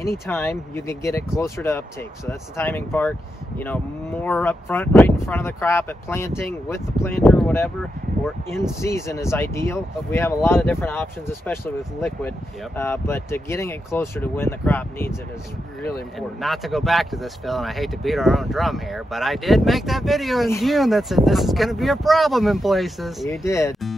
anytime you can get it closer to uptake. So that's the timing part. You know, more up front, right in front of the crop at planting with the planter or whatever, or in season is ideal. We have a lot of different options, especially with liquid. Yep. Uh, but uh, getting it closer to when the crop needs it is really important. And not to go back to this, Phil, and I hate to beat our own drum here, but I did make that video in June that said this is going to be a problem in places. You did.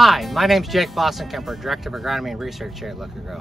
Hi, my name is Jake Bossenkemper, Director of Agronomy and Research here at Liqui-Grow.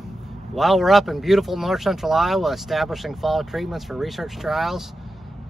While we're up in beautiful north central Iowa establishing fall treatments for research trials,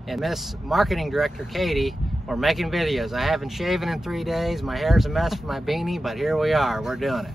and Miss Marketing Director Katie, we're making videos. I haven't shaven in three days, my hair's a mess from my beanie, but here we are, we're doing it.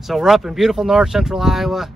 So we're up in beautiful north central Iowa,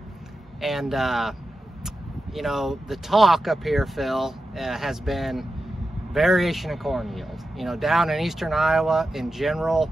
and uh, you know, the talk up here, Phil, uh, has been variation in corn yield. You know, down in eastern Iowa in general,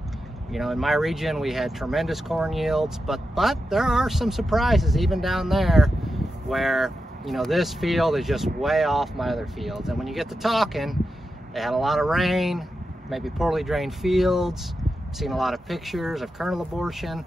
you know, in my region, we had tremendous corn yields, but but there are some surprises even down there where, you know, this field is just way off my other fields. And when you get to talking, they had a lot of rain, maybe poorly drained fields, seen a lot of pictures of kernel abortion.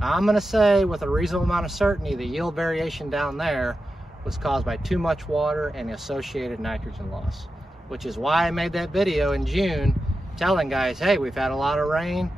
I'm gonna say with a reasonable amount of certainty, the yield variation down there was caused by too much water and associated nitrogen loss, which is why I made that video in June telling guys, hey, we've had a lot of rain,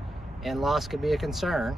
and loss could be a concern.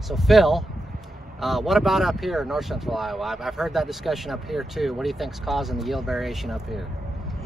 So Phil, uh, what about up here in north central Iowa? I've, I've heard that discussion up here too. What do you think is causing the yield variation up here?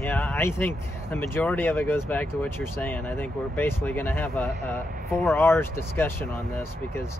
Yeah, I think the majority of it goes back to what you're saying. I think we're basically going to have a, a, four R's discussion on this because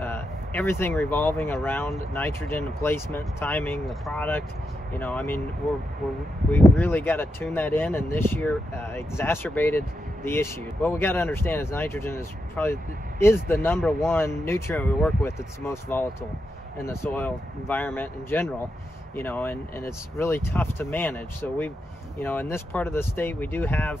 uh, everything revolving around nitrogen placement, timing, the product. You know, I mean, we're, we're we really got to tune that in, and this year uh, exacerbated the issue. What we got to understand is nitrogen is probably is the number one nutrient we work with that's the most volatile in the soil environment in general. You know, and and it's really tough to manage. So we, you know, in this part of the state, we do have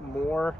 more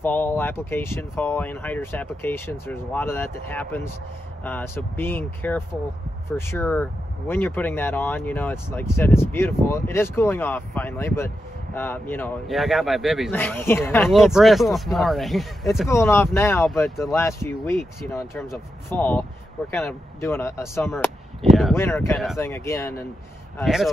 fall application, fall anhydrous applications. There's a lot of that that happens. Uh, so being careful for sure when you're putting that on. You know, it's like you said, it's beautiful. It is cooling off finally, but um, you know. Yeah, I got my bibbies on. Yeah, a little brisk this morning. it's cooling off now, but the last few weeks, you know, in terms of fall, we're kind of doing a, a summer, yeah, winter kind yeah. of thing again, and uh, and so, it's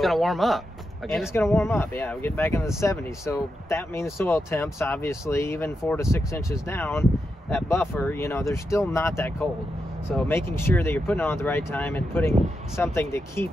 going to warm up. Again. And it's going to warm up. Yeah, we get back into the 70s, so that means soil temps, obviously, even four to six inches down, that buffer, you know, they're still not that cold. So making sure that you're putting on at the right time and putting something to keep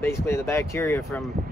basically the bacteria from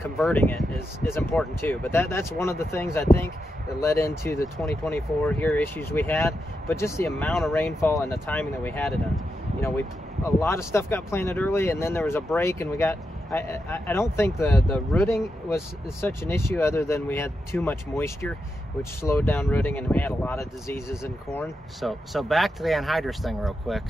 converting it is, is important too. But that, that's one of the things I think that led into the 2024 here issues we had. But just the amount of rainfall and the timing that we had it on. You know, we a lot of stuff got planted early, and then there was a break, and we got. I, I, I don't think the the rooting was such an issue, other than we had too much moisture, which slowed down rooting, and we had a lot of diseases in corn. So so back to the anhydrous thing real quick.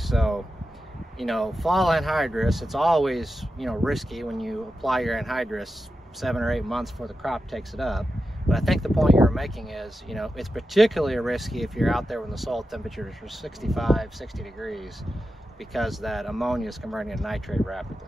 So you know, fall anhydrous, it's always, you know, risky when you apply your anhydrous seven or eight months before the crop takes it up. But I think the point you were making is, you know, it's particularly risky if you're out there when the soil temperatures are 65, 60 degrees, because that ammonia is converting to nitrate rapidly.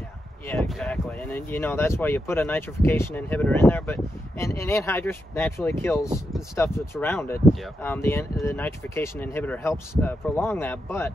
Yeah, yeah, exactly. And then, you know, that's why you put a nitrification inhibitor in there. But and, and anhydrous naturally kills the stuff that's around it. Yeah. Um, the the nitrification inhibitor helps uh, prolong that, but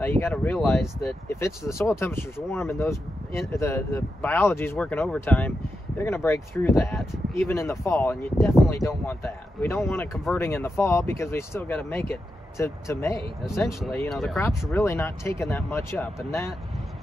uh, you got to realize that if it's the soil temperature's warm and those in, the the biology is working overtime, they're going to break through that even in the fall, and you definitely don't want that. We don't want it converting in the fall because we still got to make it to, to May mm-hmm. essentially. You know, the crop's really not taking that much up, and that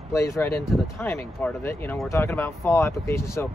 plays right into the timing part of it. You know, we're talking about fall application, so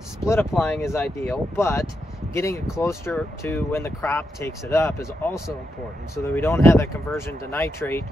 split applying is ideal, but getting it closer to when the crop takes it up is also important so that we don't have that conversion to nitrate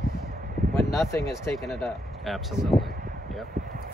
when nothing is taking it up. Absolutely.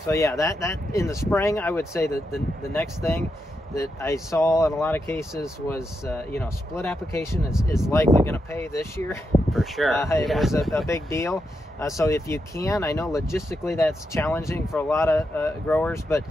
So yeah, that that in the spring, I would say that the the next thing that I saw in a lot of cases was uh, you know split application is, is likely going to pay this year. For sure. Uh, it yeah. was a, a, big deal. Uh, so if you can, I know logistically that's challenging for a lot of uh, growers, but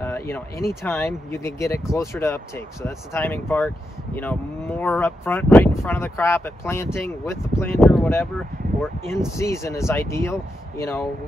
uh, you know, anytime you can get it closer to uptake. So that's the timing part. You know, more up front, right in front of the crop at planting with the planter or whatever, or in season is ideal. You know,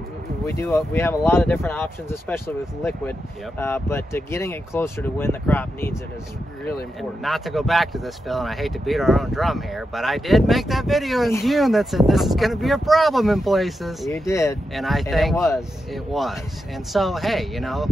we do a, we have a lot of different options, especially with liquid. Yep. Uh, but getting it closer to when the crop needs it is really important. And not to go back to this, Phil, and I hate to beat our own drum here, but I did make that video in June that said this is going to be a problem in places. You did, and I and think it was. It was. And so, hey, you know,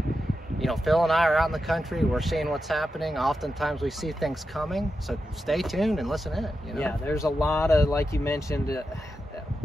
you know, Phil and I are out in the country. We're seeing what's happening. Oftentimes, we see things coming. So stay tuned and listen in. You know? Yeah, there's a lot of, like you mentioned. Uh,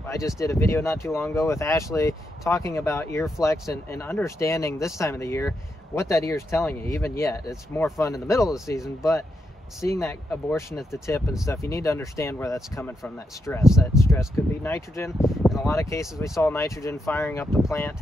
I just did a video not too long ago with Ashley talking about ear flex and, and understanding this time of the year what that ear is telling you. Even yet, it's more fun in the middle of the season, but seeing that abortion at the tip and stuff, you need to understand where that's coming from. That stress. That stress could be nitrogen. In a lot of cases, we saw nitrogen firing up the plant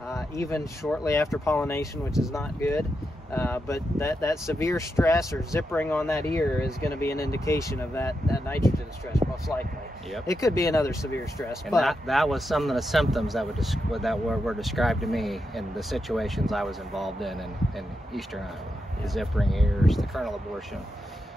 uh, even shortly after pollination, which is not good. Uh, but that, that severe stress or zippering on that ear is going to be an indication of that, that nitrogen stress, most likely. Yep. It could be another severe stress, and but that, that was some of the symptoms that would that were, were described to me in the situations I was involved in in, in eastern Iowa. The zippering ears, the kernel abortion.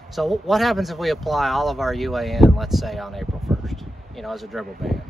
So what happens if we apply all of our UAN, let's say on April 1st, you know, as a dribble band?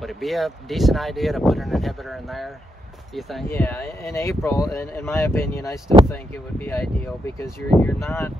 Would it be a decent idea to put an inhibitor in there? Do you think? Yeah, in April, in, in my opinion, I still think it would be ideal because you're you're not,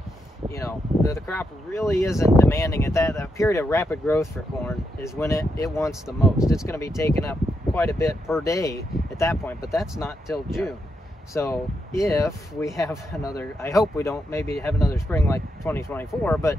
you know, the, the crop really isn't demanding it. That that period of rapid growth for corn is when it it wants the most. It's going to be taken up quite a bit per day at that point, but that's not till June. So if we have another, I hope we don't maybe have another spring like 2024, but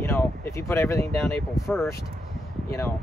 you know, if you put everything down April 1st, you know,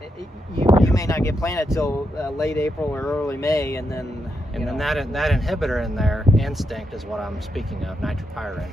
you, you may not get planted till uh, late April or early May, and then and then that that inhibitor in there, instinct is what I'm speaking of, nitrapyrin.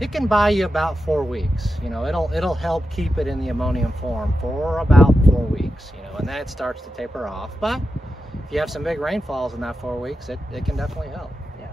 It can buy you about four weeks. You know, it'll it'll help keep it in the ammonium form for about four weeks. You know, and that starts to taper off. But if you have some big rainfalls in that four weeks, it, it can definitely help. Yeah,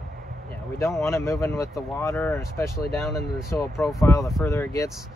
yeah. We don't want it moving with the water, especially down into the soil profile. The further it gets,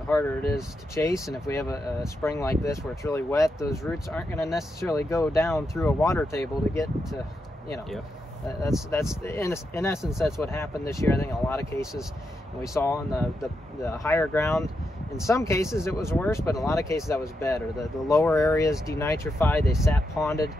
the harder it is to chase. And if we have a, a spring like this where it's really wet, those roots aren't going to necessarily go down through a water table to get to, you know. Yep. that's that's in, in essence that's what happened this year. I think in a lot of cases, we saw on the, the, the higher ground. In some cases it was worse, but in a lot of cases that was better. The, the lower areas denitrified, they sat ponded,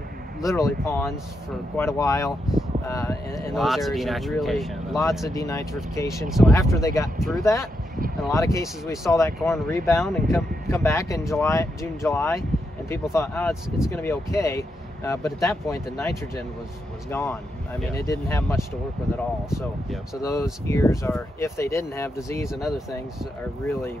literally ponds for quite a while. Uh, and, and those areas are really lots of denitrification. So after they got through that, in a lot of cases, we saw that corn rebound and come come back in July, June, July, and people thought, oh, it's it's going to be okay. Uh, but at that point, the nitrogen was was gone. I mean, yeah. it didn't have much to work with at all. So yeah. so those ears are, if they didn't have disease and other things, are really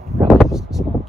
really just small.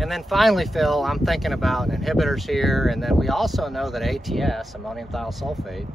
And then finally, Phil, I'm thinking about inhibitors here, and then we also know that ATS, ammonium thiosulfate,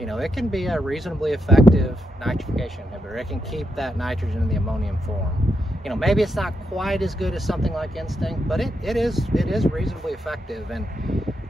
you know, it can be a reasonably effective nitrification inhibitor. It can keep that nitrogen in the ammonium form you know, maybe it's not quite as good as something like Instinct, but it, it is it is reasonably effective. And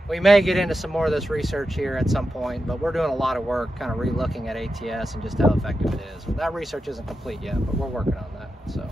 we may get into some more of this research here at some point, but we're doing a lot of work kind of relooking at ATS and just how effective it is. That research isn't complete yet, but we're working on that. So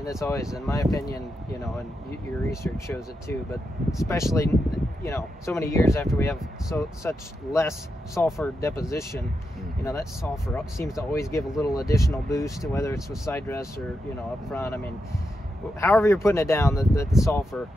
and it's always, in my opinion, you know, and your research shows it too, but especially, you know, so many years after we have so such less sulfur deposition, mm-hmm. you know, that sulfur seems to always give a little additional boost, to whether it's with side dress or you know up front. I mean, however you're putting it down, the, the, the sulfur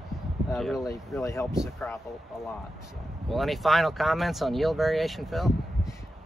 uh, yeah. really really helps the crop a, a lot. So. Well, any final comments on yield variation, Phil?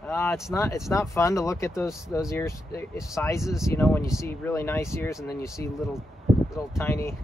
Uh, it's not it's not fun to look at those those ears uh, sizes. You know, when you see really nice ears and then you see little little tiny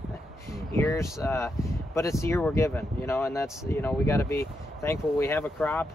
mm-hmm. ears. Uh, but it's the year we're given, you know, and that's you know we got to be thankful we have a crop.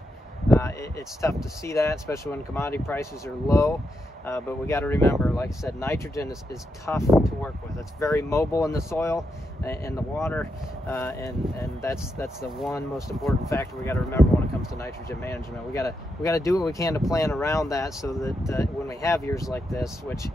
Uh, it, it's tough to see that, especially when commodity prices are low. Uh, but we got to remember, like I said, nitrogen is, is tough to work with. It's very mobile in the soil and, and the water, uh, and and that's that's the one most important factor we got to remember when it comes to nitrogen management. We got to we got to do what we can to plan around that, so that uh, when we have years like this, which uh,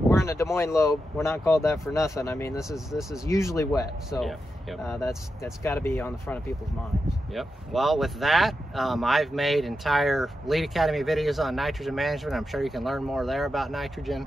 we're in a Des Moines lobe, we're not called that for nothing. I mean, this is this is usually wet, so. Yeah. Yep. Uh, that's that's got to be on the front of people's minds. Yep. Well, with that, um, I've made entire Lead Academy videos on nitrogen management. I'm sure you can learn more there about nitrogen.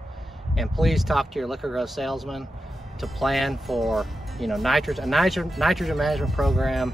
And please talk to your Liqui-Grow salesman to plan for you know nitrogen a nitrogen nitrogen management program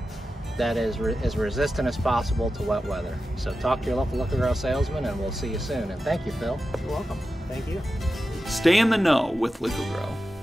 that is re as resistant as possible to wet weather. So talk to your local Liqui-Grow salesman and we'll see you soon. And thank you, Phil. You're welcome. Thank you. Stay in the know with Liquor Grow.